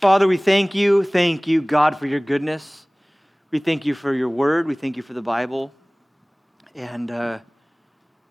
Father, we thank you, thank you, God, for your goodness. We thank you for your word. We thank you for the Bible. And uh,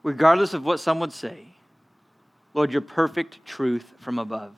regardless of what some would say, Lord, your perfect truth from above,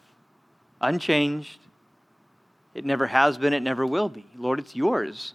unchanged. It never has been, it never will be. Lord, it's yours.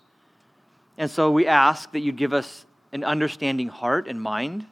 And so we ask that you give us an understanding heart and mind.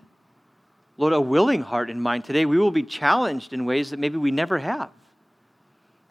Lord, a willing heart and mind. Today we will be challenged in ways that maybe we never have.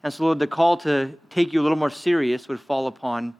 And so, Lord, the call to take you a little more serious would fall upon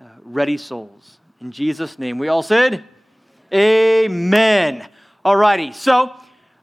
uh, ready souls. In Jesus' name, we all said, Amen. All righty. So,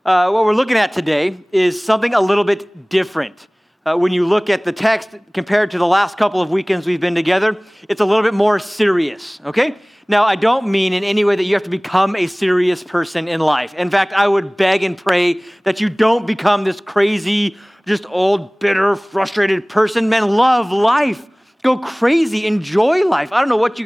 uh, what we're looking at today is something a little bit different. Uh, when you look at the text compared to the last couple of weekends we've been together, it's a little bit more serious, okay? Now, I don't mean in any way that you have to become a serious person in life. In fact, I would beg and pray that you don't become this crazy, just old, bitter, frustrated person. Men, love life. Go crazy, enjoy life. I don't know what you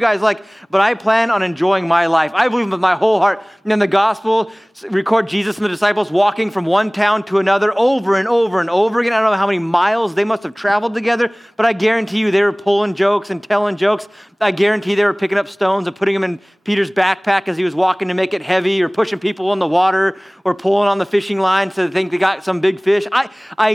guys like, but I plan on enjoying my life. I believe with my whole heart. Then the gospel record Jesus and the disciples walking from one town to another over and over and over again. I don't know how many miles they must have traveled together, but I guarantee you they were pulling jokes and telling jokes. I guarantee they were picking up stones and putting them in Peter's backpack as he was walking to make it heavy, or pushing people in the water, or pulling on the fishing line so they think they got some big fish. I, I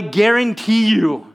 guarantee you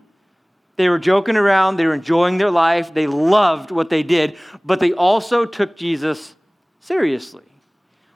they were joking around, they were enjoying their life, they loved what they did, but they also took Jesus seriously.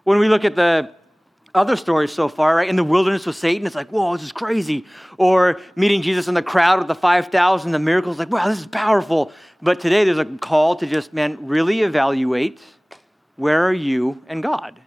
When we look at the other stories so far, right? In the wilderness with Satan, it's like, whoa, this is crazy. Or meeting Jesus in the crowd with the 5,000, the miracles, like, wow, this is powerful. But today there's a call to just, man, really evaluate where are you and God?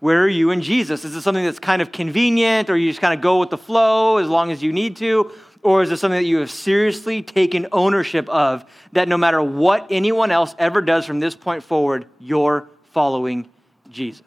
Where are you and Jesus? Is this something that's kind of convenient or you just kind of go with the flow as long as you need to? Or is it something that you have seriously taken ownership of that no matter what anyone else ever does from this point forward, you're following Jesus?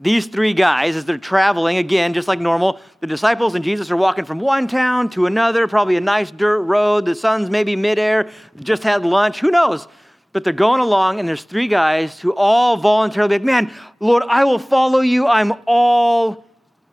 These three guys, as they're traveling, again, just like normal, the disciples and Jesus are walking from one town to another, probably a nice dirt road. The sun's maybe midair, just had lunch, who knows? But they're going along, and there's three guys who all voluntarily, like, man, Lord, I will follow you. I'm all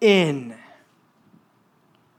in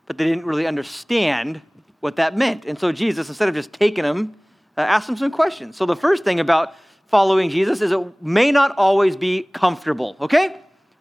but they didn't really understand what that meant. And so Jesus, instead of just taking them, uh, asked them some questions. So the first thing about following Jesus is it may not always be comfortable, okay? Does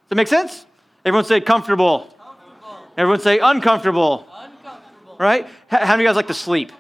that make sense? Everyone say comfortable. comfortable. Everyone say uncomfortable. Uncomfortable. Right? How many of you guys like to sleep?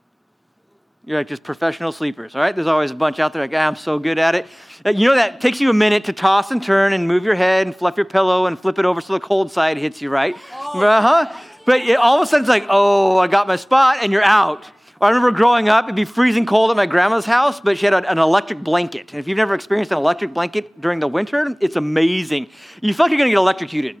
You're like just professional sleepers, all right? There's always a bunch out there like, ah, I'm so good at it. Uh, you know that takes you a minute to toss and turn and move your head and fluff your pillow and flip it over so the cold side hits you, right? Oh. Uh-huh. But it, all of a sudden, it's like, oh, I got my spot, and you're out. I remember growing up, it'd be freezing cold at my grandma's house, but she had a, an electric blanket. And if you've never experienced an electric blanket during the winter, it's amazing. You feel like you're gonna get electrocuted.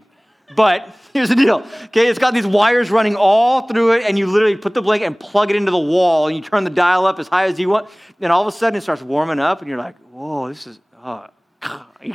But here's the deal, okay? It's got these wires running all through it, and you literally put the blanket and plug it into the wall, and you turn the dial up as high as you want, and all of a sudden it starts warming up, and you're like, whoa, this is, oh,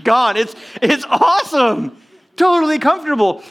gone. It's, it's awesome. Totally comfortable.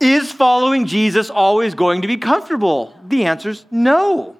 Is following Jesus always going to be comfortable? The answer is no.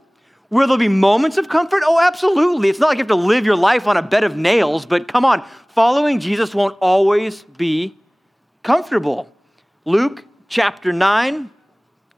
Will there be moments of comfort? Oh, absolutely. It's not like you have to live your life on a bed of nails, but come on, following Jesus won't always be comfortable. Luke chapter 9,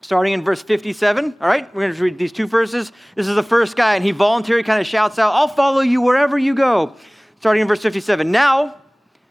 starting in verse 57. All right, we're going to read these two verses. This is the first guy, and he voluntarily kind of shouts out, I'll follow you wherever you go. Starting in verse 57. Now,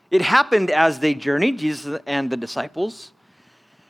it happened as they journeyed, Jesus and the disciples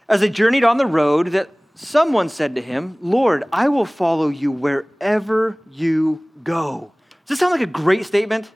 as they journeyed on the road, that someone said to him, Lord, I will follow you wherever you go. Does this sound like a great statement?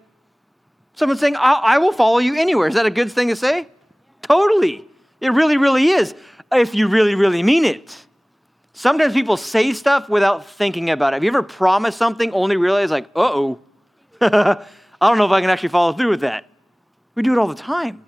Someone saying, I, will follow you anywhere. Is that a good thing to say? Totally. It really, really is, if you really, really mean it. Sometimes people say stuff without thinking about it. Have you ever promised something only realize, like, oh, I don't know if I can actually follow through with that? We do it all the time.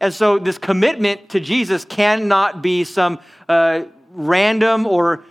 And so this commitment to Jesus cannot be some uh, random or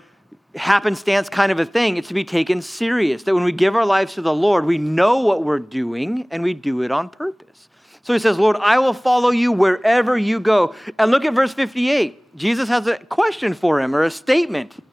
happenstance kind of a thing. It's to be taken serious. That when we give our lives to the Lord, we know what we're doing and we do it on purpose. So he says, Lord, I will follow you wherever you go. And look at verse 58. Jesus has a question for him or a statement.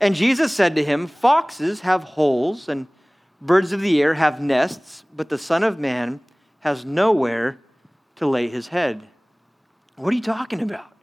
And Jesus said to him, Foxes have holes and birds of the air have nests, but the Son of Man has nowhere to lay his head. What are you talking about?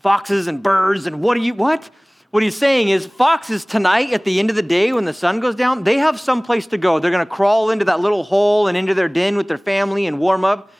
Foxes and birds and what are you, what? What he's saying is, foxes tonight, at the end of the day, when the sun goes down, they have some place to go. They're going to crawl into that little hole and into their den with their family and warm up.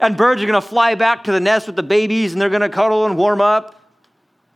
And birds are going to fly back to the nest with the babies and they're going to cuddle and warm up.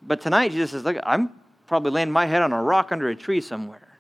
But tonight, Jesus says, Look, I'm probably laying my head on a rock under a tree somewhere.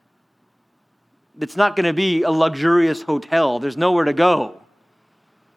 It's not going to be a luxurious hotel, there's nowhere to go.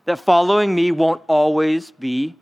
That following me won't always be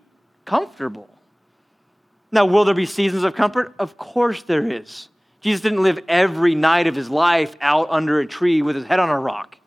comfortable. Now, will there be seasons of comfort? Of course there is. Jesus didn't live every night of his life out under a tree with his head on a rock.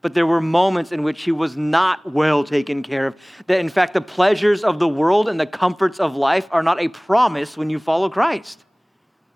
But there were moments in which he was not well taken care of. That, in fact, the pleasures of the world and the comforts of life are not a promise when you follow Christ.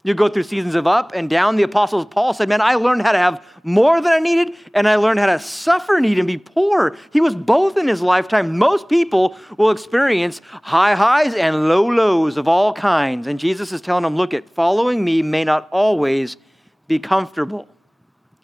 You go through seasons of up and down. The Apostle Paul said, Man, I learned how to have more than I needed, and I learned how to suffer need and be poor. He was both in his lifetime. Most people will experience high highs and low lows of all kinds. And Jesus is telling them, Look, at following me may not always be comfortable.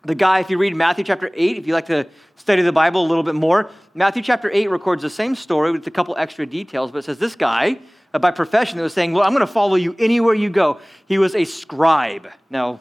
The guy, if you read Matthew chapter 8, if you like to study the Bible a little bit more, Matthew chapter 8 records the same story with a couple extra details, but it says this guy Uh, by profession that was saying, Well, I'm going to follow you anywhere you go. He was a scribe. Now,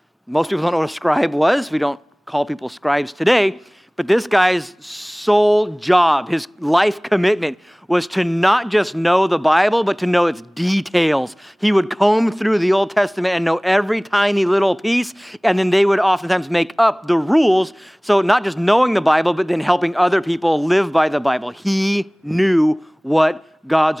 most people don't know what a scribe was. We don't call people scribes today. But this guy's sole job, his life commitment, was to not just know the Bible, but to know its details. He would comb through the Old Testament and know every tiny little piece, and then they would oftentimes make up the rules. So, not just knowing the Bible, but then helping other people live by the Bible. He knew what God's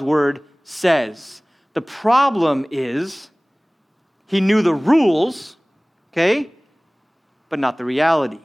word says. The problem is he knew the rules, okay, but not the reality.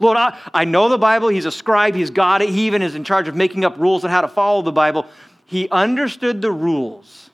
Lord, I, I know the Bible. He's a scribe. He's got it. He even is in charge of making up rules on how to follow the Bible. He understood the rules,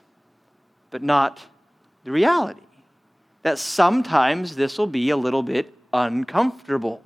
but not the reality. That sometimes this will be a little bit uncomfortable.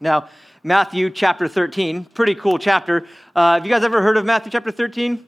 Now, Matthew chapter 13, pretty cool chapter. Uh, have you guys ever heard of Matthew chapter 13?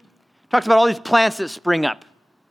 Talks about all these plants that spring up.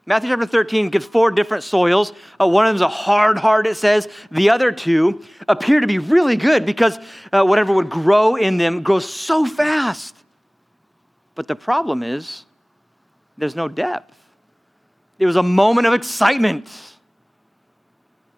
Matthew chapter 13 gives four different soils. Uh, one of them is a hard heart, it says. The other two appear to be really good because uh, whatever would grow in them grows so fast. But the problem is, there's no depth. It was a moment of excitement,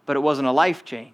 but it wasn't a life change.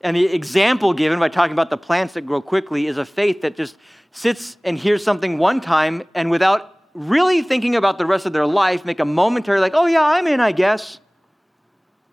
And the example given by talking about the plants that grow quickly is a faith that just sits and hears something one time and without really thinking about the rest of their life make a momentary, like, oh yeah, I'm in, I guess.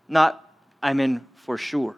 Not, I'm in for sure.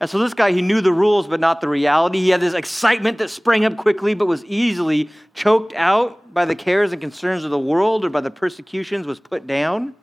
And so this guy, he knew the rules, but not the reality. He had this excitement that sprang up quickly, but was easily choked out by the cares and concerns of the world or by the persecutions, was put down.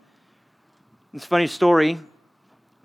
It's a funny story.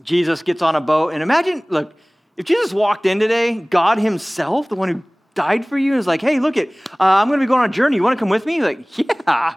Jesus gets on a boat, and imagine, look, if Jesus walked in today, God Himself, the one who died for you and is like, hey, look it, uh, I'm going to be going on a journey. You want to come with me? like, yeah.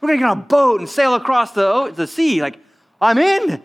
We're going to get on a boat and sail across the, oh, the sea. Like, I'm in.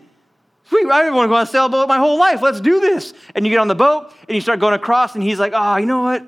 Sweet, I want to go on a sailboat my whole life. Let's do this. And you get on the boat and you start going across, and he's like, oh, you know what?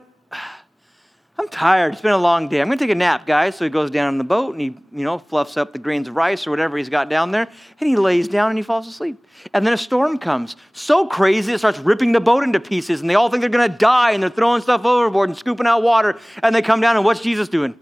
I'm tired. It's been a long day. I'm going to take a nap, guys. So he goes down on the boat and he, you know, fluffs up the grains of rice or whatever he's got down there, and he lays down and he falls asleep. And then a storm comes. So crazy it starts ripping the boat into pieces, and they all think they're going to die, and they're throwing stuff overboard and scooping out water. And they come down, and what's Jesus doing?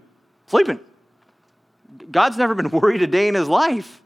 Sleeping. God's never been worried a day in his life.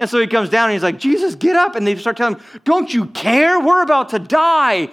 And so he comes down and he's like, Jesus, get up. And they start telling him, Don't you care? We're about to die.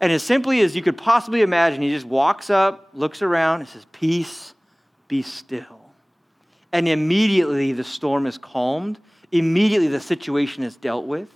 And as simply as you could possibly imagine, he just walks up, looks around, and says, Peace, be still. And immediately the storm is calmed. Immediately the situation is dealt with.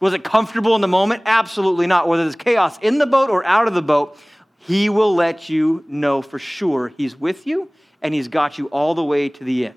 Was it comfortable in the moment? Absolutely not. Whether there's chaos in the boat or out of the boat, he will let you know for sure he's with you and he's got you all the way to the end.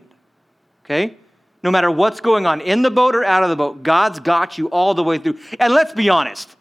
Okay? No matter what's going on in the boat or out of the boat, God's got you all the way through. And let's be honest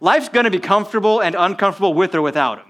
Life's going to be comfortable and uncomfortable with or without Him.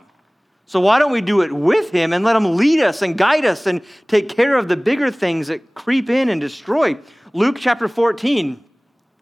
So why don't we do it with Him and let Him lead us and guide us and take care of the bigger things that creep in and destroy? Luke chapter 14.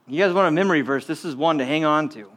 You guys want a memory verse? This is one to hang on to.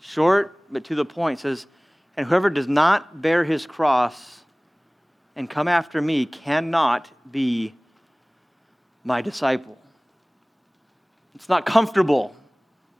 Short, but to the point. Says, And whoever does not bear his cross and come after me cannot be my disciple. It's not comfortable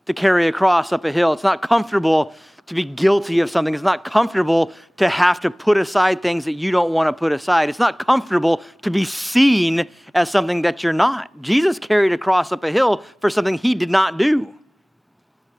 to carry a cross up a hill. It's not comfortable to be guilty of something. It's not comfortable to have to put aside things that you don't want to put aside. It's not comfortable to be seen as something that you're not. Jesus carried a cross up a hill for something he did not do.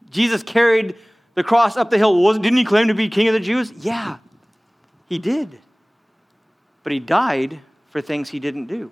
Jesus carried the cross up the hill. Didn't he claim to be king of the Jews? Yeah, he did. But he died for things he didn't do.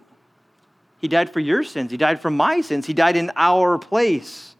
He died for your sins. He died for my sins. He died in our place,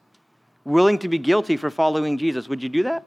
willing to be guilty for following Jesus. Would you do that?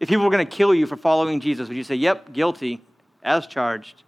If people were going to kill you for following Jesus, would you say, Yep, guilty, as charged,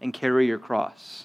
and carry your cross?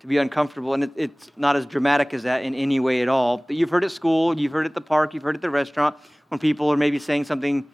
To be uncomfortable, and it, it's not as dramatic as that in any way at all. But you've heard at school, you've heard at the park, you've heard at the restaurant when people are maybe saying something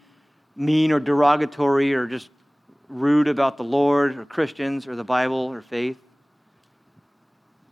mean or derogatory or just rude about the Lord or Christians or the Bible or faith.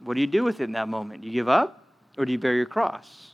What do you do with it in that moment? Do You give up or do you bear your cross?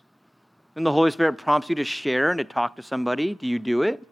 When the Holy Spirit prompts you to share and to talk to somebody, do you do it?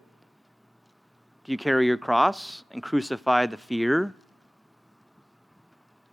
Do you carry your cross and crucify the fear?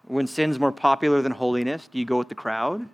When sin's more popular than holiness, do you go with the crowd?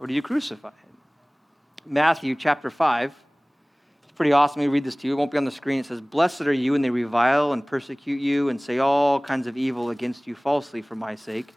Or do you crucify it? Matthew chapter 5. It's pretty awesome. Me read this to you. It won't be on the screen. It says, Blessed are you when they revile and persecute you and say all kinds of evil against you falsely for my sake.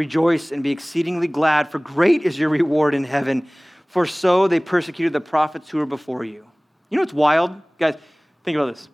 Rejoice and be exceedingly glad, for great is your reward in heaven. For so they persecuted the prophets who were before you. You know what's wild? Guys, think about this.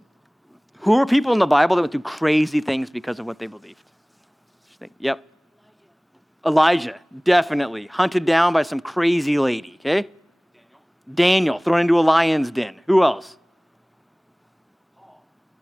Who are people in the Bible that went through crazy things because of what they believed? Think, yep. Elijah. Elijah, definitely. Hunted down by some crazy lady, okay? Daniel. Daniel, thrown into a lion's den. Who else?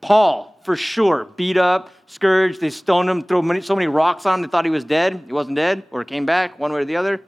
Paul. For sure. Beat up, scourged. They stoned him, threw many, so many rocks on him, they thought he was dead. He wasn't dead, or came back, one way or the other.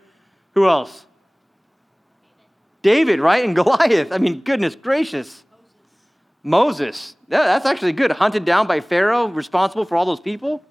Who else? David, David right? And Goliath. I mean, goodness gracious. Moses. Moses. Yeah, that's actually good. Hunted down by Pharaoh, responsible for all those people.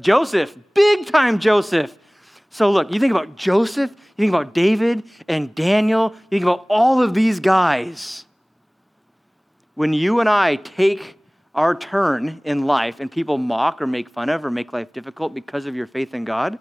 Joseph, big time Joseph. So, look, you think about Joseph, you think about David and Daniel, you think about all of these guys when you and I take our turn in life and people mock or make fun of or make life difficult because of your faith in God,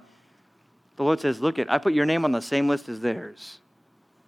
the Lord says, Look, it, I put your name on the same list as theirs.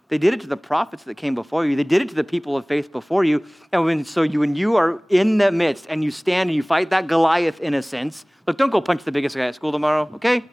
They did it to the prophets that came before you. They did it to the people of faith before you. And when, so you, when you are in the midst and you stand and you fight that Goliath in a sense, look, don't go punch the biggest guy at school tomorrow, okay?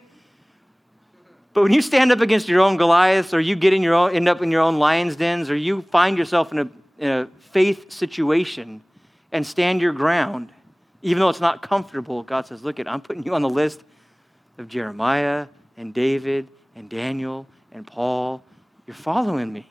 But when you stand up against your own Goliaths, or you get in your own, end up in your own lion's dens, or you find yourself in a, in a faith situation and stand your ground, even though it's not comfortable, God says, Look, it, I'm putting you on the list of Jeremiah and David and Daniel and Paul. You're following me.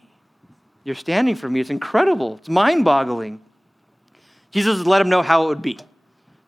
You're standing for me. It's incredible. It's mind boggling. Jesus let him know how it would be.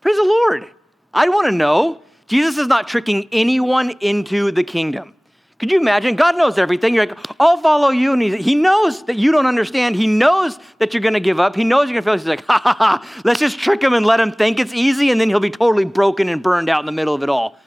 Praise the Lord. I want to know. Jesus is not tricking anyone into the kingdom. Could you imagine? God knows everything. You're like, I'll follow you. And he, knows that you don't understand. He knows that you're going to give up. He knows you're going to fail. He's like, ha ha ha, let's just trick him and let him think it's easy. And then he'll be totally broken and burned out in the middle of it all.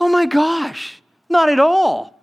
Oh my gosh, not at all.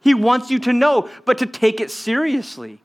He wants you to know, but to take it seriously.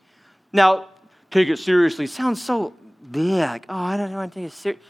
Now, take it seriously sounds so big. Like, oh, I don't want to take it seriously.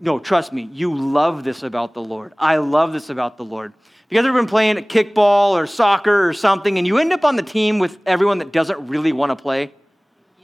No, trust me, you love this about the Lord. I love this about the Lord. You guys ever been playing kickball or soccer or something, and you end up on the team with everyone that doesn't really want to play?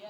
Yeah.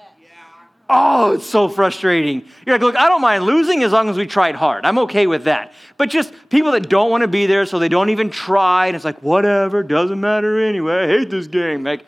Oh, it's so frustrating. You're like, look, I don't mind losing as long as we tried hard. I'm okay with that. But just people that don't want to be there, so they don't even try, and it's like, whatever, doesn't matter anyway. I hate this game. Like,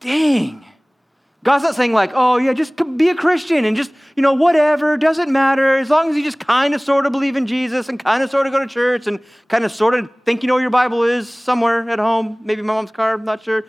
dang. God's not saying, like, oh, yeah, just be a Christian and just, you know, whatever, doesn't matter, as long as you just kind of sort of believe in Jesus and kind of sort of go to church and kind of sort of think you know where your Bible is somewhere at home, maybe my mom's car, I'm not sure.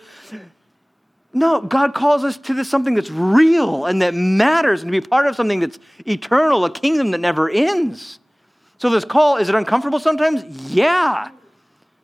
No, God calls us to this something that's real and that matters and to be part of something that's eternal, a kingdom that never ends. So, this call, is it uncomfortable sometimes? Yeah.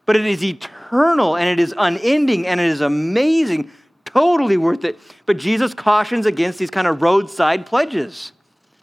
But it is eternal and it is unending and it is amazing totally worth it. But Jesus cautions against these kind of roadside pledges.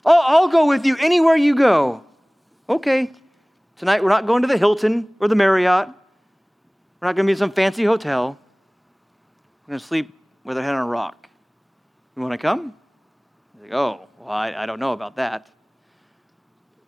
Oh, I'll go with you anywhere you go. Okay. Tonight we're not going to the Hilton or the Marriott. We're not going to be in some fancy hotel. We're going to sleep with our head on a rock. You want to come? Like, oh, well, I, I don't know about that.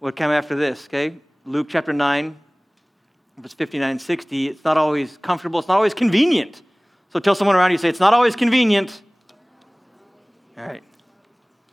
What came after this, okay? Luke chapter 9, verse 59 60. It's not always comfortable, it's not always convenient So tell someone around you, say, it's not always convenient. All right.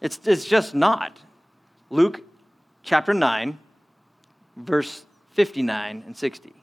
It's, it's just not. Luke chapter 9, verse 59 and 60.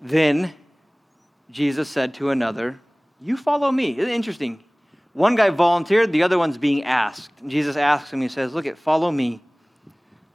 Then Jesus said to another, You follow me. Interesting? One guy volunteered, the other one's being asked. And Jesus asks him, He says, Look, at follow me.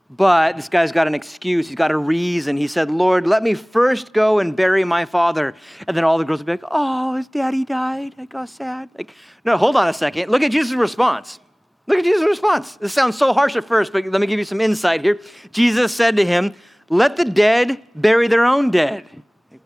But this guy's got an excuse. He's got a reason. He said, Lord, let me first go and bury my father. And then all the girls would be like, Oh, his daddy died. I got sad. Like, no, hold on a second. Look at Jesus' response. Look at Jesus' response. This sounds so harsh at first, but let me give you some insight here. Jesus said to him, Let the dead bury their own dead.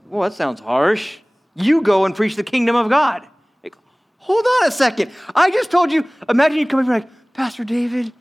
Well, that sounds harsh. You go and preach the kingdom of God. Like, hold on a second. I just told you, imagine you come in like, Pastor David,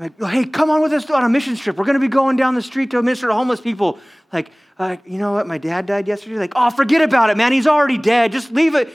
like, hey, come on with us on a mission trip. We're going to be going down the street to minister to homeless people. Like, uh, you know what? My dad died yesterday. Like, oh, forget about it, man. He's already dead. Just leave it.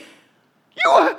You,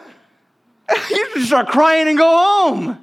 you just start crying and go home.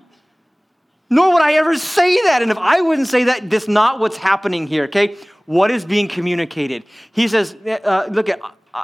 Nor would I ever say that. And if I wouldn't say that, that's not what's happening here, okay? What is being communicated? He says, uh, look,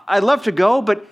I'd love to go, but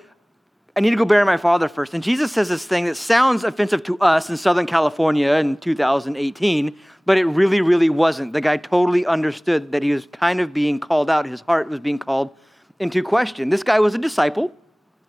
I need to go bury my father first. And Jesus says this thing that sounds offensive to us in Southern California in 2018, but it really, really wasn't. The guy totally understood that he was kind of being called out. His heart was being called into question. This guy was a disciple,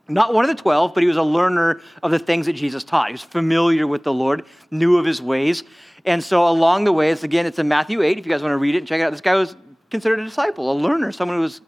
not one of the 12, but he was a learner of the things that Jesus taught. He was familiar with the Lord, knew of his ways. And so along the way, it's again, it's in Matthew 8. If you guys want to read it and check it out, this guy was considered a disciple, a learner, someone who was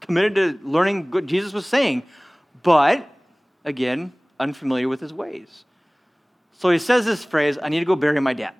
committed to learning what Jesus was saying. But again, unfamiliar with his ways. So he says this phrase I need to go bury my dad.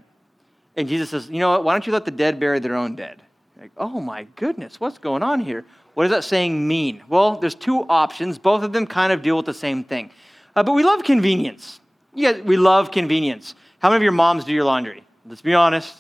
And Jesus says, You know what? Why don't you let the dead bury their own dead? Like, oh my goodness, what's going on here? What does that saying mean? Well, there's two options. Both of them kind of deal with the same thing. Uh, but we love convenience. Yeah, we love convenience. How many of your moms do your laundry? Let's be honest.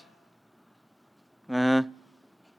Uh,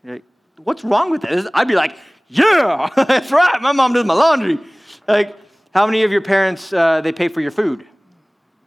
like, what's wrong with this? I'd be like, yeah, that's right. My mom does my laundry. Like, how many of your parents, uh, they pay for your food?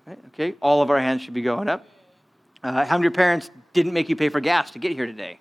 Right? Okay, all of our hands should be going up. Uh, how many of your parents didn't make you pay for gas to get here today?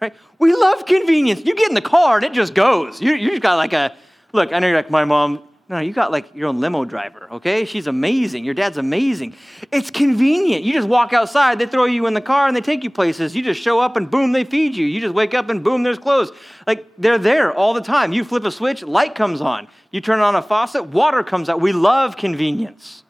Right? We love convenience. You get in the car and it just goes. You, you just got like a, look, I know you're like, my mom, no, you got like your own limo driver, okay? She's amazing. Your dad's amazing. It's convenient. You just walk outside, they throw you in the car and they take you places. You just show up and boom, they feed you. You just wake up and boom, there's clothes. Like they're there all the time. You flip a switch, light comes on. You turn on a faucet, water comes out. We love convenience.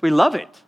We love it.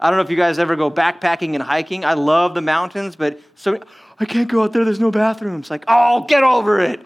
I don't know if you guys ever go backpacking and hiking. I love the mountains, but so I can't go out there, there's no bathrooms. Like, oh, get over it.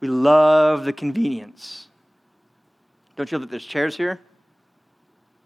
We love the convenience. Don't you know that there's chairs here?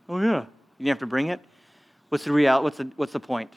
Oh, yeah. You didn't have to bring it? What's the real, what's the, what's the point?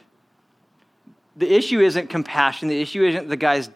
The issue isn't compassion. The issue isn't the guy's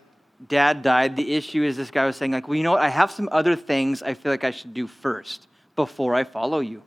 dad died. The issue is this guy was saying, like, well, you know what? I have some other things I feel like I should do first before I follow you.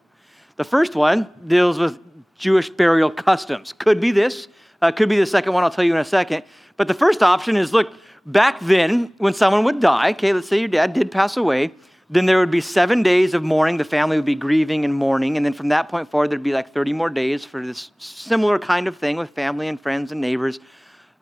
The first one deals with Jewish burial customs. Could be this, uh, could be the second one. I'll tell you in a second. But the first option is look, back then, when someone would die, okay, let's say your dad did pass away, then there would be seven days of mourning. The family would be grieving and mourning. And then from that point forward, there'd be like 30 more days for this similar kind of thing with family and friends and neighbors.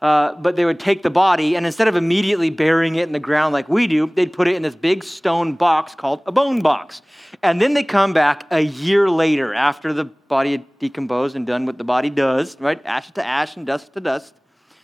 Uh, but they would take the body, and instead of immediately burying it in the ground like we do, they'd put it in this big stone box called a bone box. And then they come back a year later after the body had decomposed and done what the body does, right? Ash to ash and dust to dust.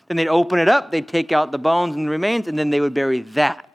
Then they'd open it up, they'd take out the bones and the remains, and then they would bury that.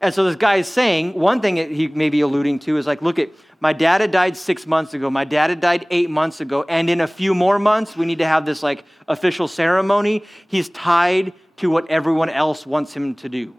And so this guy is saying, one thing he may be alluding to is like, look at, my dad had died six months ago. My dad had died eight months ago. And in a few more months, we need to have this like official ceremony. He's tied to what everyone else wants him to do.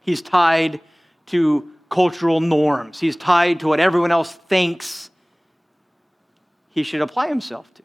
He's tied to cultural norms. He's tied to what everyone else thinks he should apply himself to.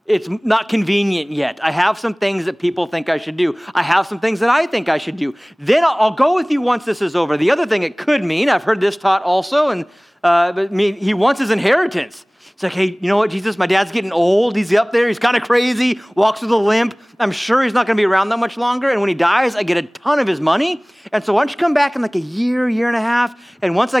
It's not convenient yet. I have some things that people think I should do. I have some things that I think I should do. Then I'll go with you once this is over. The other thing it could mean, I've heard this taught also, and uh, but he wants his inheritance. It's like, hey, you know what, Jesus, my dad's getting old. He's up there. He's kind of crazy, walks with a limp. I'm sure he's not going to be around that much longer. And when he dies, I get a ton of his money. And so why don't you come back in like a year, year and a half? And once I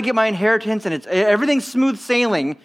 get my inheritance and it's everything's smooth sailing,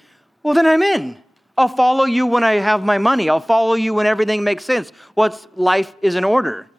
well, then I'm in. I'll follow you when I have my money. I'll follow you when everything makes sense. What's life is in order?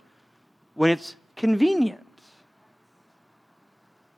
When it's convenient.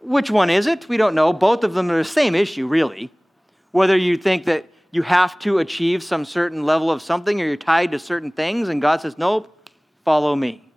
Which one is it? We don't know. Both of them are the same issue, really. Whether you think that you have to achieve some certain level of something or you're tied to certain things, and God says, Nope, follow me.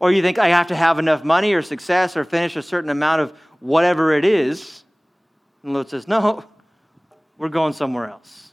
Or you think I have to have enough money or success or finish a certain amount of whatever it is. And Lord says, No, we're going somewhere else.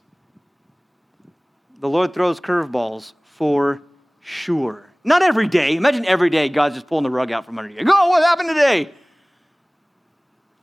The Lord throws curveballs for sure. Not every day. Imagine every day God's just pulling the rug out from under you. Go, oh, what happened today?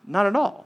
Not at all.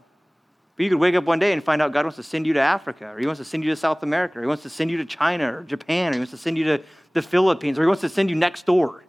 But you could wake up one day and find out God wants to send you to Africa, or He wants to send you to South America, or He wants to send you to China or Japan, or He wants to send you to the Philippines, or He wants to send you next door.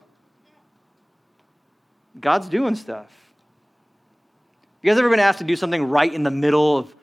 God's doing stuff. You guys ever been asked to do something right in the middle of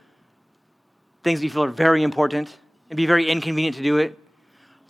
things you feel are very important and be very inconvenient to do it?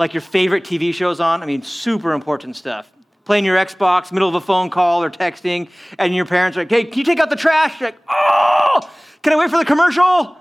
Like your favorite TV shows on? I mean, super important stuff playing your Xbox, middle of a phone call or texting, and your parents are like, hey, can you take out the trash? You're like, oh, can I wait for the commercial?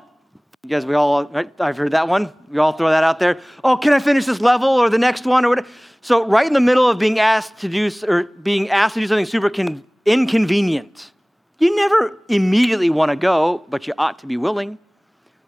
You guys, we all, right? I've heard that one. We all throw that out there. Oh, can I finish this level or the next one or whatever? So, right in the middle of being asked to do, or being asked to do something super con- inconvenient, you never immediately want to go, but you ought to be willing.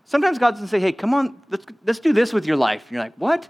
Sometimes God to say, hey, come on, let's, let's do this with your life. And you're like, what?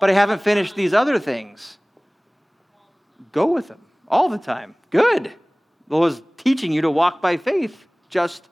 But I haven't finished these other things go with them all the time. Good. The Lord was teaching you to walk by faith. Just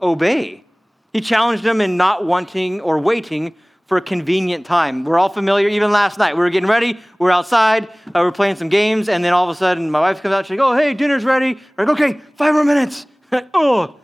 obey. He challenged them in not wanting or waiting for a convenient time. We're all familiar, even last night. We were getting ready, we are outside, uh, we are playing some games, and then all of a sudden my wife comes out, she's like, oh, hey, dinner's ready. We're like, okay, five more minutes. oh.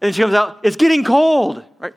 And she comes out, it's getting cold. Right?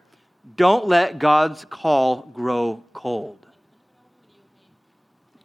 Don't let God's call grow cold.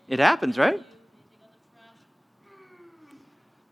It happens, right?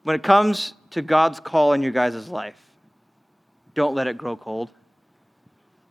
When it comes to God's call in your guys' life, don't let it grow cold.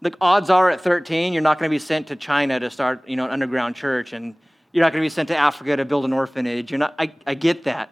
The odds are at 13, you're not going to be sent to China to start, you know, an underground church, and you're not going to be sent to Africa to build an orphanage. You're not, I, I get that.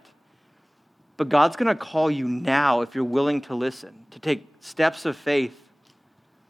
But God's going to call you now if you're willing to listen, to take steps of faith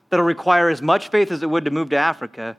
that'll require as much faith as it would to move to Africa,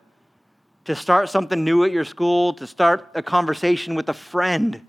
to start something new at your school, to start a conversation with a friend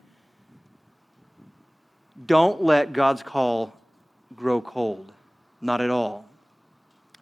don't let God's call grow cold. Not at all.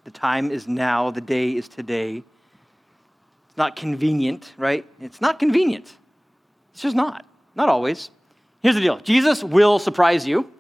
The time is now, the day is today. It's not convenient, right? It's not convenient. It's just not. Not always. Here's the deal Jesus will surprise you,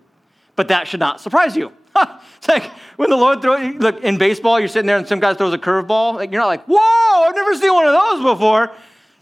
but that should not surprise you. it's like when the Lord throws, look, in baseball, you're sitting there and some guy throws a curveball. Like, you're not like, whoa, I've never seen one of those before.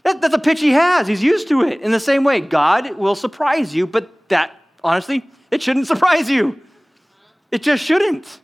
That, that's a pitch he has. He's used to it. In the same way, God will surprise you, but that honestly, it shouldn't surprise you. It just shouldn't.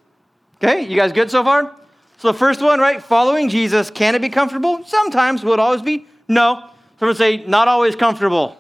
Okay, you guys good so far? So the first one, right? Following Jesus, can it be comfortable? Sometimes. Will it always be? No. Someone say, not always comfortable.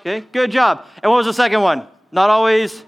Okay, good job. And what was the second one? Not always.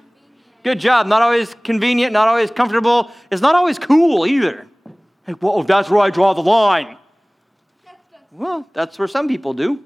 Good job. Not always convenient, not always comfortable. It's not always cool either. Hey, whoa, that's where I draw the line. Well, that's where some people do.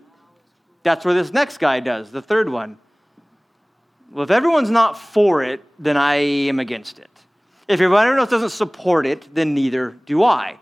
That's where this next guy does, the third one. Well, if everyone's not for it, then I am against it. If everyone else doesn't support it, then neither do I.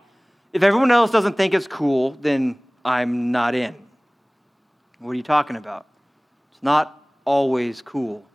If everyone else doesn't think it's cool, then I'm not in. What are you talking about? It's not always cool.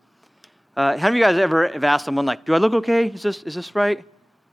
Uh, have you guys ever have asked someone like, "Do I look okay? Is this is this right?"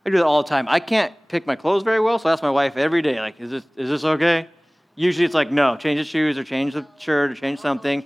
I do that all the time. I can't pick my clothes very well, so I ask my wife every day, like, "Is this is this okay?" Usually, it's like, "No, change the shoes or change the shirt or change something."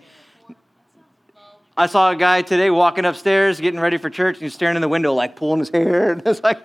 I saw a guy today walking upstairs, getting ready for church, and he's staring in the window, like pulling his hair. And it's like,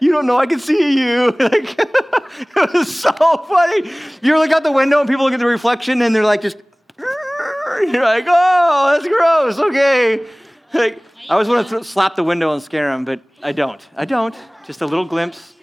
you don't know, I can see you. Like, it was so funny. You look out the window and people look at the reflection and they're like, just, you're like, oh, that's gross. Okay. Like, I always want to slap the window and scare him, but I don't. I don't. Just a little glimpse.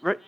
Right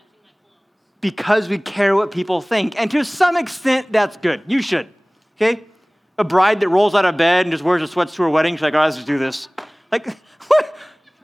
because we care what people think. And to some extent, that's good. You should. Okay? A bride that rolls out of bed and just wears her sweats to her wedding, she's like, oh, let's just do this. Like, what?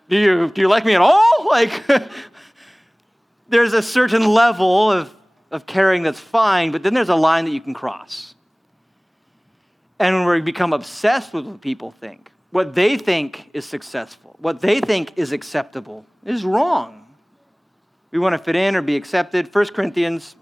Do you, do you like me at all? Like, there's a certain level of, of caring that's fine, but then there's a line that you can cross. And when we become obsessed with what people think, what they think is successful, what they think is acceptable, is wrong we want to fit in or be accepted. 1 Corinthians,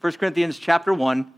1 Corinthians chapter 1,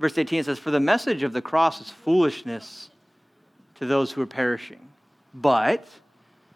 verse 18 says, For the message of the cross is foolishness to those who are perishing. But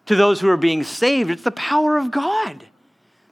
to those who are being saved, it's the power of God.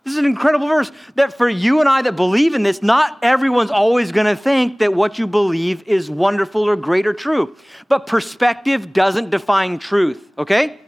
This is an incredible verse that for you and I that believe in this, not everyone's always going to think that what you believe is wonderful or great or true. But perspective doesn't define truth, okay?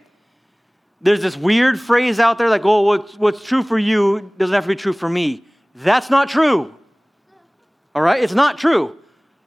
There's this weird phrase out there like, oh, what's, what's true for you doesn't have to be true for me. That's not true. All right? It's not true.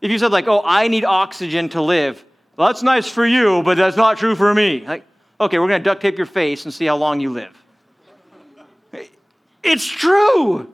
If you said, like, oh, I need oxygen to live, well, that's nice for you, but that's not true for me. Like, okay, we're going to duct tape your face and see how long you live. It's true.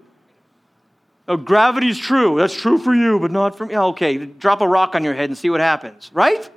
Oh, gravity's true. That's true for you, but not for me. Oh, okay, drop a rock on your head and see what happens, right?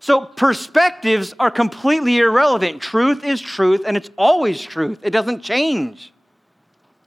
So perspectives are completely irrelevant. Truth is truth, and it's always truth. It doesn't change.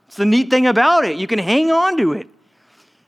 It's the neat thing about it. You can hang on to it.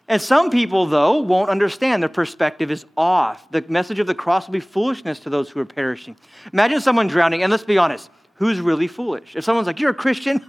And some people, though, won't understand. Their perspective is off. The message of the cross will be foolishness to those who are perishing. Imagine someone drowning, and let's be honest, who's really foolish? If someone's like, You're a Christian,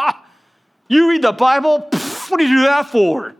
you read the Bible? What do you do that for?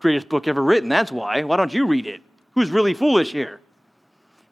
Greatest book ever written, that's why. Why don't you read it? Who's really foolish here?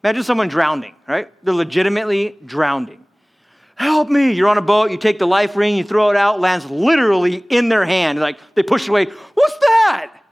Imagine someone drowning, right? They're legitimately drowning. Help me. You're on a boat, you take the life ring, you throw it out, lands literally in their hand. Like they push away. What's that?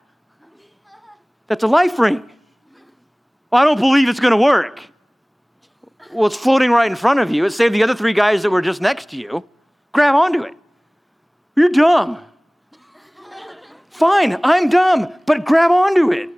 That's a life ring. Well, I don't believe it's going to work. Well, it's floating right in front of you. It saved the other three guys that were just next to you. Grab onto it. You're dumb. Fine, I'm dumb, but grab onto it.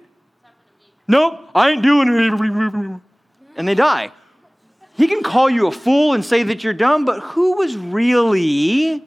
Nope, I ain't doing it. And they die. He can call you a fool and say that you're dumb, but who was really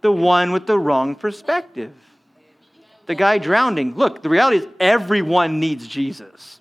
the one with the wrong perspective? The guy drowning. Look, the reality is everyone needs Jesus.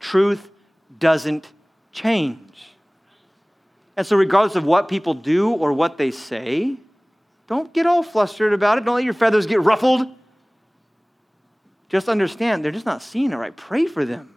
Truth doesn't change. And so, regardless of what people do or what they say, don't get all flustered about it. Don't let your feathers get ruffled. Just understand they're just not seeing it right. Pray for them.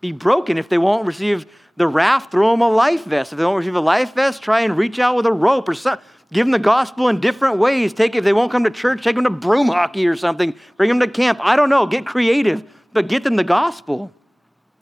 Be broken if they won't receive the raft, throw them a life vest. If they won't receive a life vest, try and reach out with a rope or something. Give them the gospel in different ways. Take if they won't come to church, take them to broom hockey or something. Bring them to camp. I don't know. Get creative, but get them the gospel.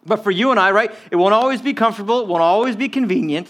But for you and I, right, it won't always be comfortable, it won't always be convenient,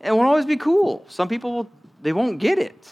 it won't always be cool. Some people will, they won't get it.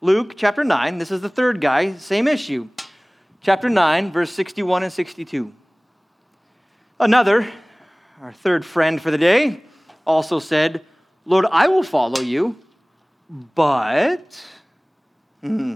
Luke chapter 9, this is the third guy, same issue. Chapter 9, verse 61 and 62. Another, our third friend for the day, also said, Lord, I will follow you, but, hmm,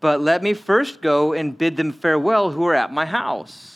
but let me first go and bid them farewell who are at my house.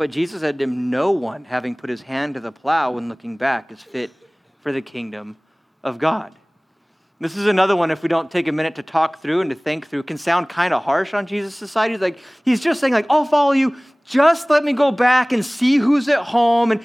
But Jesus said to him, No one, having put his hand to the plow and looking back, is fit for the kingdom of God. This is another one, if we don't take a minute to talk through and to think through, can sound kind of harsh on Jesus' society. Like, he's just saying, like, I'll follow you. Just let me go back and see who's at home. And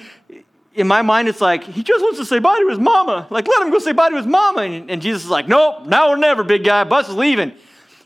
in my mind, it's like, he just wants to say bye to his mama. Like, let him go say bye to his mama. And, and Jesus is like, nope, now or never, big guy. Bus is leaving.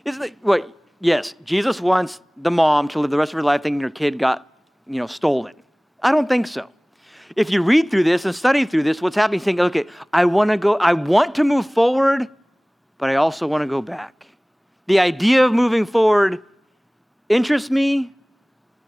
It's like, what? Yes, Jesus wants the mom to live the rest of her life thinking her kid got you know, stolen. I don't think so. If you read through this and study through this, what's happening? Think, okay, I want to go, I want to move forward, but I also want to go back. The idea of moving forward interests me,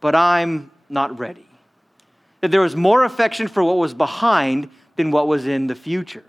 but I'm not ready. That there was more affection for what was behind than what was in the future.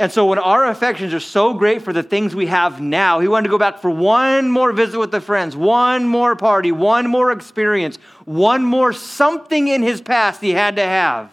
And so when our affections are so great for the things we have now, he wanted to go back for one more visit with the friends, one more party, one more experience, one more something in his past he had to have.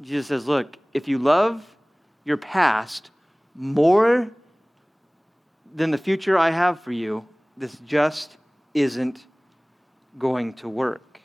Jesus says, Look, if you love your past more than the future I have for you, this just isn't going to work.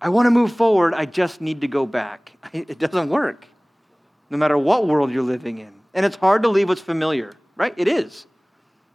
I want to move forward, I just need to go back. It doesn't work no matter what world you're living in. And it's hard to leave what's familiar, right? It is.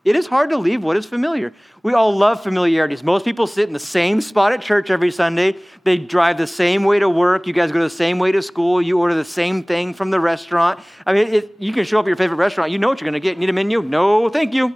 It is hard to leave what is familiar. We all love familiarities. Most people sit in the same spot at church every Sunday. They drive the same way to work. You guys go the same way to school. You order the same thing from the restaurant. I mean, it, you can show up at your favorite restaurant. You know what you're going to get. Need a menu? No, thank you. All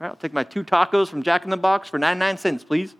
right, I'll take my two tacos from Jack in the Box for 99 cents, please.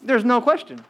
There's no question.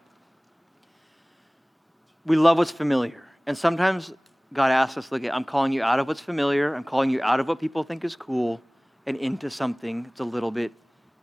We love what's familiar. And sometimes God asks us, look, I'm calling you out of what's familiar, I'm calling you out of what people think is cool, and into something that's a little bit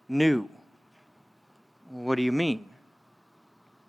new. What do you mean?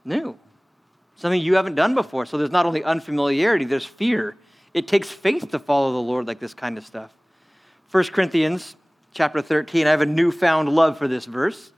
New. something you haven't done before. So there's not only unfamiliarity, there's fear. It takes faith to follow the Lord like this kind of stuff. 1 Corinthians chapter 13, I have a newfound love for this verse.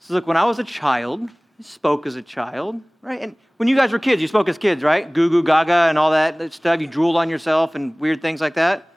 So look, when I was a child, spoke as a child, right? And when you guys were kids, you spoke as kids, right? Goo goo gaga and all that stuff. You drooled on yourself and weird things like that.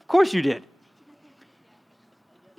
Of course you did.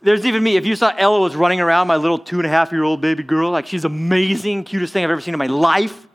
There's even me. If you saw Ella was running around, my little two and a half year old baby girl, like she's amazing, cutest thing I've ever seen in my life.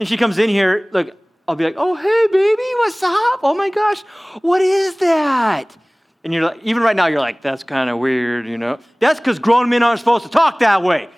And she comes in here, like, I'll be like, oh, hey, baby, what's up? Oh my gosh, what is that? And you're like, even right now, you're like, that's kind of weird, you know? That's because grown men aren't supposed to talk that way,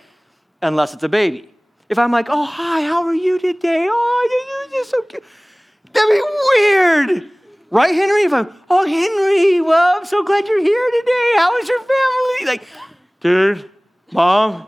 unless it's a baby. If I'm like, oh, hi, how are you today? Oh, you're just so cute. That'd be weird. Right, Henry? If I'm, oh, Henry, well, I'm so glad you're here today. How is your family? Like, dude, mom,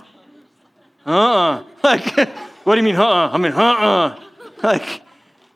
uh-uh. Like, what do you mean, uh-uh? I mean, uh-uh. Like,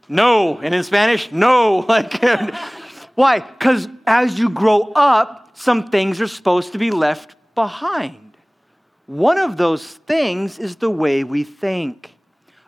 no. And in Spanish, no. Like, why? Because as you grow up, some things are supposed to be left behind. One of those things is the way we think.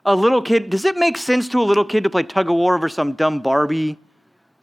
A little kid, does it make sense to a little kid to play tug of war over some dumb Barbie?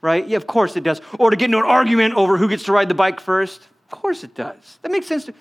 Right? Yeah, of course it does. Or to get into an argument over who gets to ride the bike first? Of course it does. That makes sense to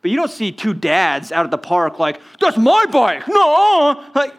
but you don't see two dads out at the park like, that's my bike. No. Like,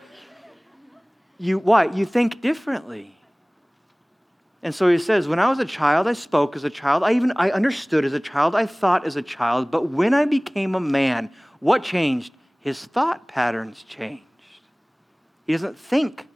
you what? You think differently. And so he says, when I was a child, I spoke as a child. I even I understood as a child. I thought as a child. But when I became a man, what changed? His thought patterns changed. He doesn't think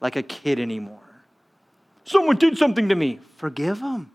like a kid anymore. Someone did something to me. Forgive them.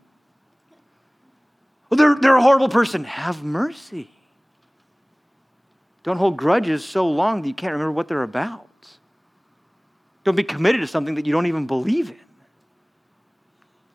Well, they're, they're a horrible person. Have mercy. Don't hold grudges so long that you can't remember what they're about. Don't be committed to something that you don't even believe in.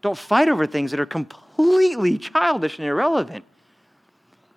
Don't fight over things that are completely childish and irrelevant.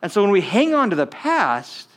And so when we hang on to the past,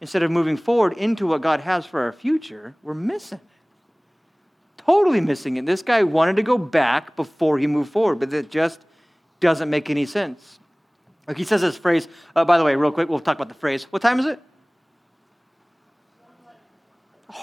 instead of moving forward into what God has for our future, we're missing it. Totally missing it. This guy wanted to go back before he moved forward, but it just doesn't make any sense. Like he says this phrase, uh, by the way, real quick, we'll talk about the phrase. What time is it?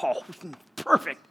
Oh, perfect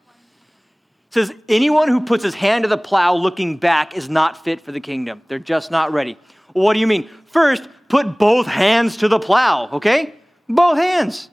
says, Anyone who puts his hand to the plow looking back is not fit for the kingdom. They're just not ready. Well, what do you mean? First, put both hands to the plow, okay? Both hands.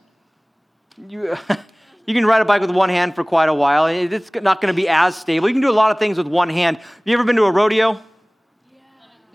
You, you can ride a bike with one hand for quite a while. It's not going to be as stable. You can do a lot of things with one hand. Have you ever been to a rodeo? Yeah,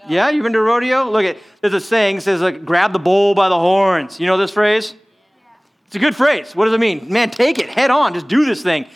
yeah you've been to a rodeo? Look at there's a saying says like grab the bull by the horns. You know this phrase? Yeah. It's a good phrase. What does it mean? Man, take it head on. Just do this thing.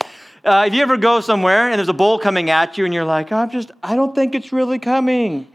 Uh, if you ever go somewhere and there's a bull coming at you and you're like, I'm just, I don't think it's really coming.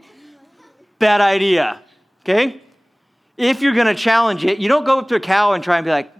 Bad idea, okay? If you're going to challenge it, you don't go up to a cow and try and be like,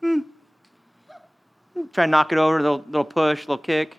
hmm. Try and knock it over, little, little push, little kick.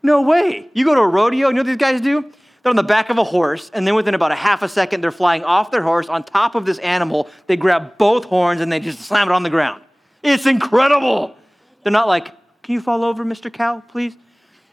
No way. You go to a rodeo, you know what these guys do? They're on the back of a horse, and then within about a half a second, they're flying off their horse on top of this animal. They grab both horns and they just slam it on the ground. It's incredible. They're not like, can you fall over, Mr. Cow, please?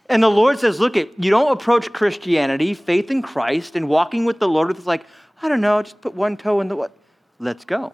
And the Lord says, Look, it, you don't approach Christianity, faith in Christ, and walking with the Lord with like, I don't know, just put one toe in the what? Let's go.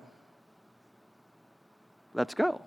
Let's go.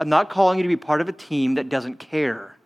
I'm not calling you to be part of a team that doesn't care.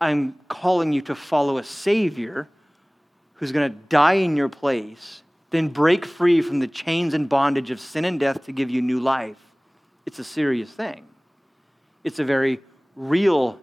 I'm calling you to follow a Savior who's going to die in your place, then break free from the chains and bondage of sin and death to give you new life. It's a serious thing. It's a very real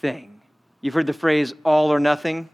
thing. You've heard the phrase all or nothing.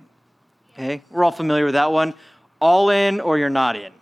Okay, we're all familiar with that one. All in or you're not in.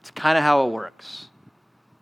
It's kind of how it works.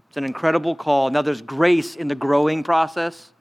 It's an incredible call. Now, there's grace in the growing process.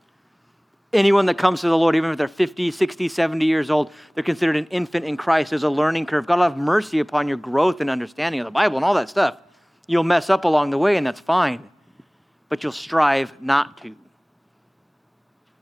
Anyone that comes to the Lord, even if they're 50, 60, 70 years old, they're considered an infant in Christ. There's a learning curve. God will have mercy upon your growth and understanding of the Bible and all that stuff. You'll mess up along the way, and that's fine. But you'll strive not to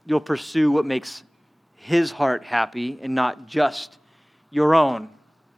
you'll pursue what makes his heart happy and not just your own.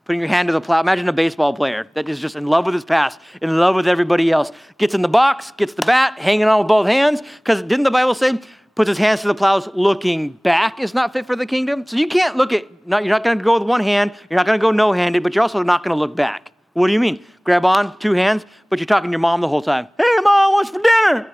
Putting your hand to the plow. Imagine a baseball player that is just in love with his past, in love with everybody else. Gets in the box, gets the bat, hanging on with both hands. Because didn't the Bible say, puts his hands to the plows, looking back is not fit for the kingdom? So you can't look at, not, you're not going to go with one hand, you're not going to go no handed, but you're also not going to look back. What do you mean? Grab on, two hands, but you're talking to your mom the whole time. Hey, mom, what's for dinner?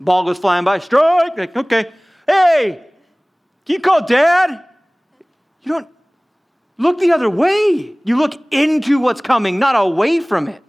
Ball goes flying by, strike. Like, okay. Hey, Can you call dad? You don't look the other way. You look into what's coming, not away from it.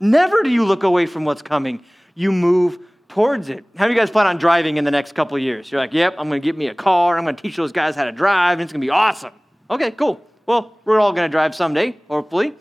Never do you look away from what's coming. You move towards it. How do you guys plan on driving in the next couple years? You're like, yep, I'm going to get me a car. I'm going to teach those guys how to drive, and it's going to be awesome. Okay, cool. Well, we're all going to drive someday, hopefully.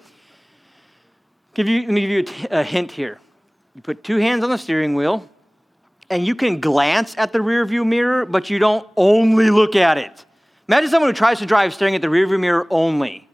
Give you, let me give you a, t- a hint here. You put two hands on the steering wheel, and you can glance at the rearview mirror, but you don't only look at it. Imagine someone who tries to drive staring at the rearview mirror only.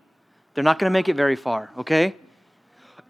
They're not going to make it very far, okay?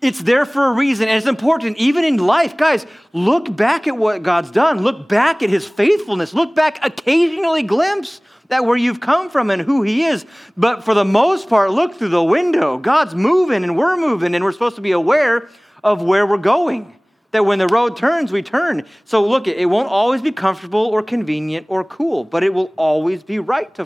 It's there for a reason, and it's important, even in life. Guys, look back at what God's done. Look back at his faithfulness. Look back, occasionally glimpse that where you've come from and who he is. But for the most part, look through the window. God's moving and we're moving, and we're supposed to be aware of where we're going. That when the road turns, we turn. So look, it won't always be comfortable or convenient or cool, but it will always be right to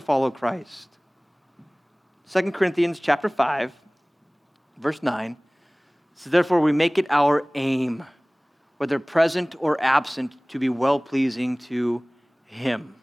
follow Christ. 2 Corinthians chapter 5, verse 9 so therefore, we make it our aim, whether present or absent, to be well pleasing to Him.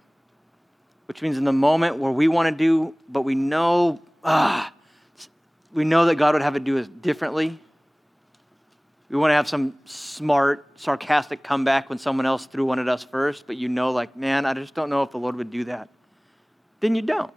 Which means in the moment where we want to do, but we know, ah, we know that God would have it do it differently. We want to have some smart, sarcastic comeback when someone else threw one at us first, but you know, like, man, I just don't know if the Lord would do that. Then you don't.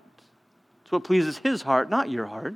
It's what pleases His heart, not your heart.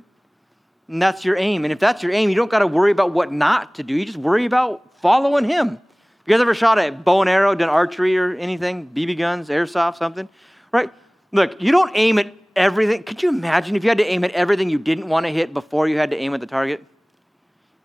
And that's your aim. And if that's your aim, you don't got to worry about what not to do. You just worry about following him. You guys ever shot a bow and arrow, done archery or anything? BB guns, airsoft, something? Right? Look, you don't aim at everything. Could you imagine if you had to aim at everything you didn't want to hit before you had to aim at the target?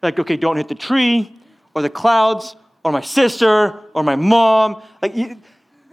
Like, okay, don't hit the tree or the clouds or my sister or my mom. Like, you,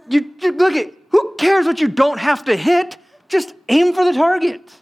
you, you look at who cares what you don't have to hit? Just aim for the target.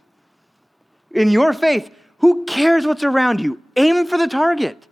In your faith, who cares what's around you? Aim for the target.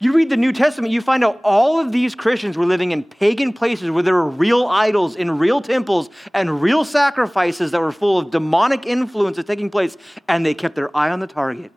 You read the New Testament, you find out all of these Christians were living in pagan places where there were real idols in real temples and real sacrifices that were full of demonic influences taking place, and they kept their eye on the target.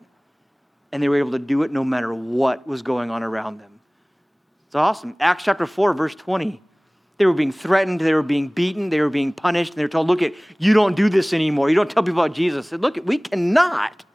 And they were able to do it no matter what was going on around them. It's awesome. Acts chapter 4, verse 20. They were being threatened, they were being beaten, they were being punished, and they were told, Look, it, you don't do this anymore. You don't tell people about Jesus. Said, Look, we cannot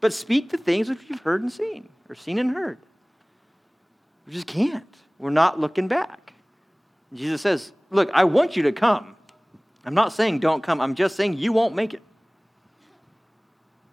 but speak the things which you've heard and seen, or seen and heard. We just can't. We're not looking back. Jesus says, Look, I want you to come. I'm not saying don't come, I'm just saying you won't make it.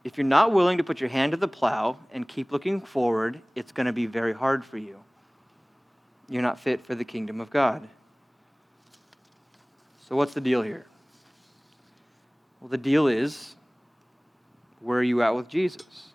If you're not willing to put your hand to the plow and keep looking forward, it's going to be very hard for you. You're not fit for the kingdom of God. So, what's the deal here? Well, the deal is where are you at with Jesus?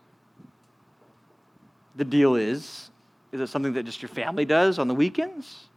The deal is is it something that just your family does on the weekends?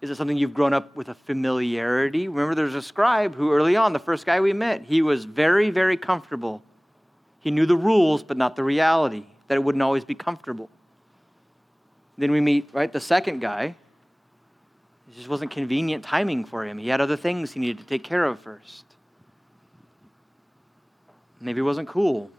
Is it something you've grown up with a familiarity? Remember, there's a scribe who, early on, the first guy we met, he was very, very comfortable. He knew the rules, but not the reality, that it wouldn't always be comfortable. Then we meet, right, the second guy. It just wasn't convenient timing for him. He had other things he needed to take care of first. Maybe it wasn't cool.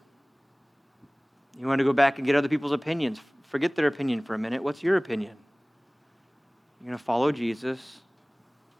You want to go back and get other people's opinions. Forget their opinion for a minute. What's your opinion? You're going to follow Jesus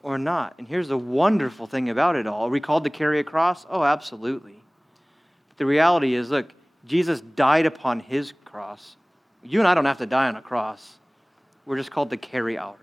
or not? And here's the wonderful thing about it all. Are we called to carry a cross? Oh, absolutely. The reality is look, Jesus died upon his cross. You and I don't have to die on a cross. We're just called to carry ours.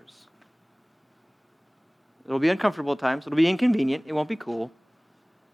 It'll be uncomfortable at times, it'll be inconvenient, it won't be cool,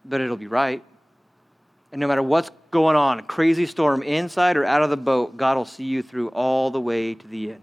but it'll be right. And no matter what's going on, a crazy storm inside or out of the boat, God will see you through all the way to the end.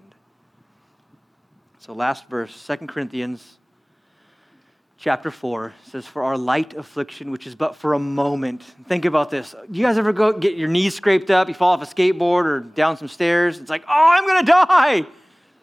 So, last verse, 2 Corinthians chapter 4 says, For our light affliction, which is but for a moment. Think about this. You guys ever go get your knees scraped up, you fall off a skateboard or down some stairs? It's like, oh, I'm going to die.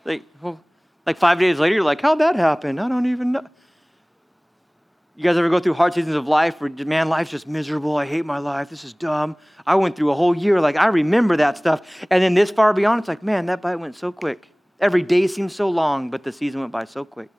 Like, well, like five days later, you're like, how'd that happen? I don't even know. You guys ever go through hard seasons of life where, man, life's just miserable. I hate my life. This is dumb. I went through a whole year. Like, I remember that stuff. And then this far beyond, it's like, man, that bite went so quick. Every day seems so long, but the season went by so quick.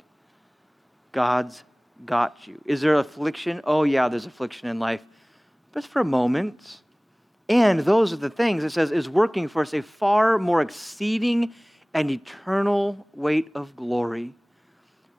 God's got you. Is there affliction? Oh, yeah, there's affliction in life. But it's for a moment. And those are the things it says is working for us a far more exceeding and eternal weight of glory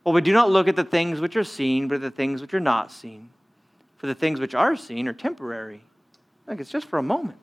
Well, we do not look at the things which are seen, but at the things which are not seen. For the things which are seen are temporary. Like it's just for a moment.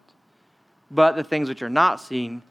But the things which are not seen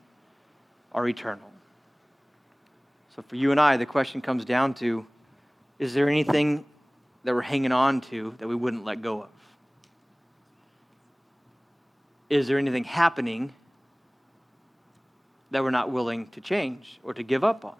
are eternal. So for you and I, the question comes down to is there anything that we're hanging on to that we wouldn't let go of? Is there anything happening that we're not willing to change or to give up on?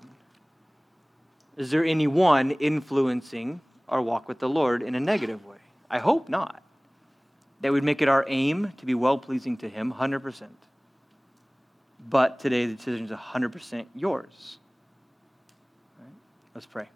Is there anyone influencing our walk with the Lord in a negative way? I hope not. That would make it our aim to be well pleasing to Him 100%. But today the decision is 100% yours. Right? Let's pray.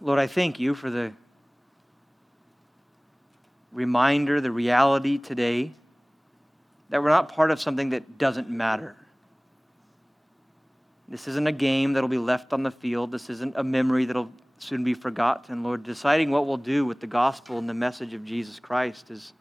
Lord, I thank you for the reminder, the reality today that we're not part of something that doesn't matter. This isn't a game that'll be left on the field. This isn't a memory that'll soon be forgotten. Lord, deciding what we'll do with the gospel and the message of Jesus Christ is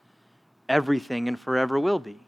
everything and forever will be.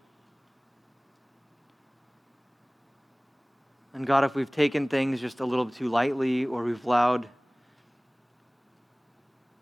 And God, if we've taken things just a little too lightly or we've allowed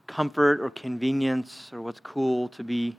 comfort or convenience or what's cool to be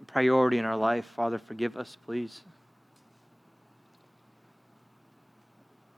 a priority in our life, Father, forgive us, please.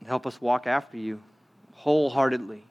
And help us walk after you wholeheartedly